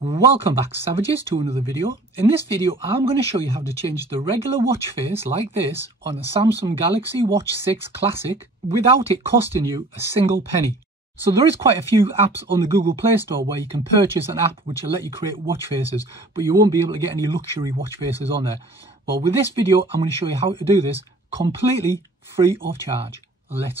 Welcome back Savages to another video. In this video I'm going to show you how to change the regular watch face like this on a Samsung Galaxy Watch 6 Classic without it costing you a single penny. So there is quite a few apps on the Google Play Store where you can purchase an app which will let you create watch faces but you won't be able to get any luxury watch faces on there. Well with this video I'm going to show you how to do this completely free of charge. Let's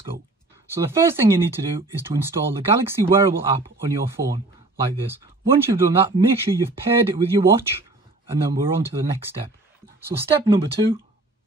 go. So the first thing you need to do is to install the Galaxy Wearable app on your phone like this. Once you've done that, make sure you've paired it with your watch and then we're on to the next step. So step number two,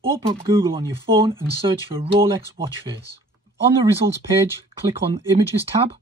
open up Google on your phone and search for Rolex watch face. On the results page, click on Images tab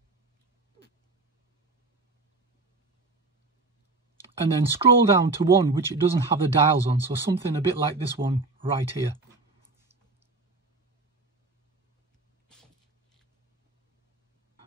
and then scroll down to one which it doesn't have the dials on, so something a bit like this one right here.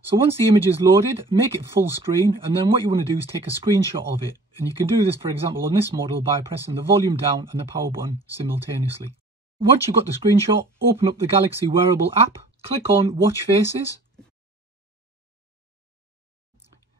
So once the image is loaded, make it full screen and then what you want to do is take a screenshot of it. And you can do this, for example, on this model by pressing the volume down and the power button simultaneously. Once you've got the screenshot, open up the Galaxy Wearable app, click on Watch Faces.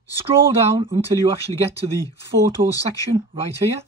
Scroll down until you actually get to the Photos section right here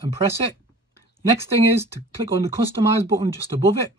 and press it. Next thing is to click on the Customize button just above it.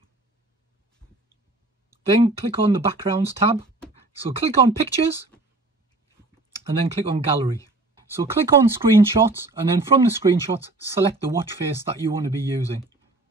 Then click on the Backgrounds tab so click on pictures and then click on gallery. So click on screenshots and then from the screenshots, select the watch face that you want to be using.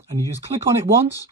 And you just click on it once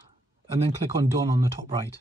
and then click on done on the top right.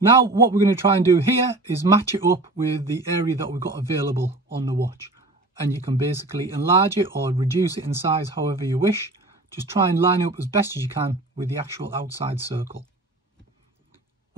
Now what we're going to try and do here is match it up with the area that we've got available on the watch. And you can basically enlarge it or reduce it in size however you wish. Just try and line up as best as you can with the actual outside circle.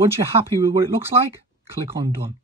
Once you're happy with what it looks like, click on done.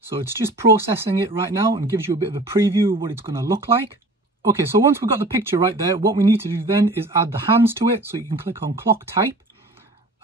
So it's just processing it right now and gives you a bit of a preview of what it's going to look like. Okay, so once we've got the picture right there, what we need to do then is add the hands to it. So you can click on clock type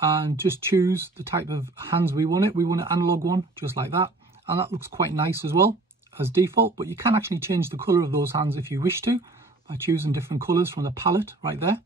and just choose the type of hands we want it. We want an analog one, just like that. And that looks quite nice as well as default, but you can actually change the color of those hands if you wish to by choosing different colors from the palette right there.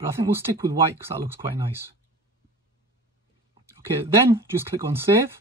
But I think we'll stick with white because that looks quite nice. Okay, then just click on save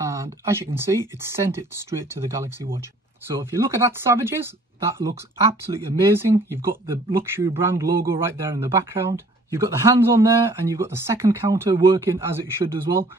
and as you can see it sent it straight to the Galaxy Watch. So if you look at that Savages, that looks absolutely amazing. You've got the luxury brand logo right there in the background. You've got the hands on there and you've got the second counter working as it should as well.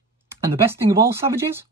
And the best thing of all Savages,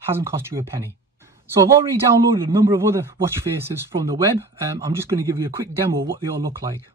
hasn't cost you a penny. So I've already downloaded a number of other watch faces from the web. Um, I'm just going to give you a quick demo of what they all look like.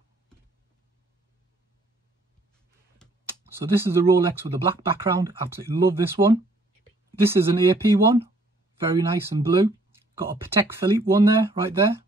So this is the Rolex with the black background. Absolutely love this one. This is an AP one, very nice and blue. Got a Patek Philippe one there, right there.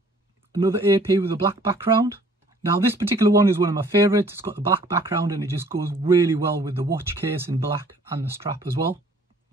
Another AP with a black background. Now this particular one is one of my favourites. It's got the black background and it just goes really well with the watch case in black and the strap as well.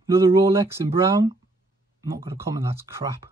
Another Rolex in brown. I'm not going to comment, that's crap.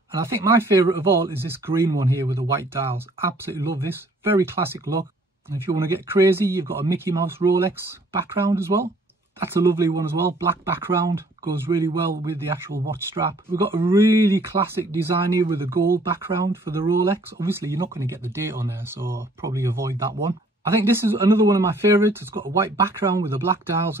And I think my favourite of all is this green one here with the white dials. Absolutely love this. Very classic look. And if you want to get crazy, you've got a Mickey Mouse Rolex background as well. That's a lovely one as well. Black background goes really well with the actual watch strap. We've got a really classic design here with a gold background for the Rolex. Obviously, you're not going to get the date on there, so probably avoid that one. I think this is another one of my favourites. It's got a white background with the black dials.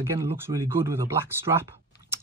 Again, it looks really good with a black strap.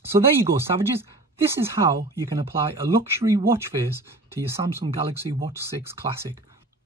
So there you go, Savages. This is how you can apply a luxury watch face to your Samsung Galaxy Watch 6 Classic.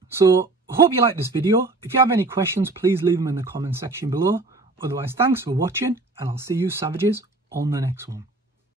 So, hope you liked this video. If you have any questions, please leave them in the comment section below. Otherwise, thanks for watching and I'll see you savages on the next one.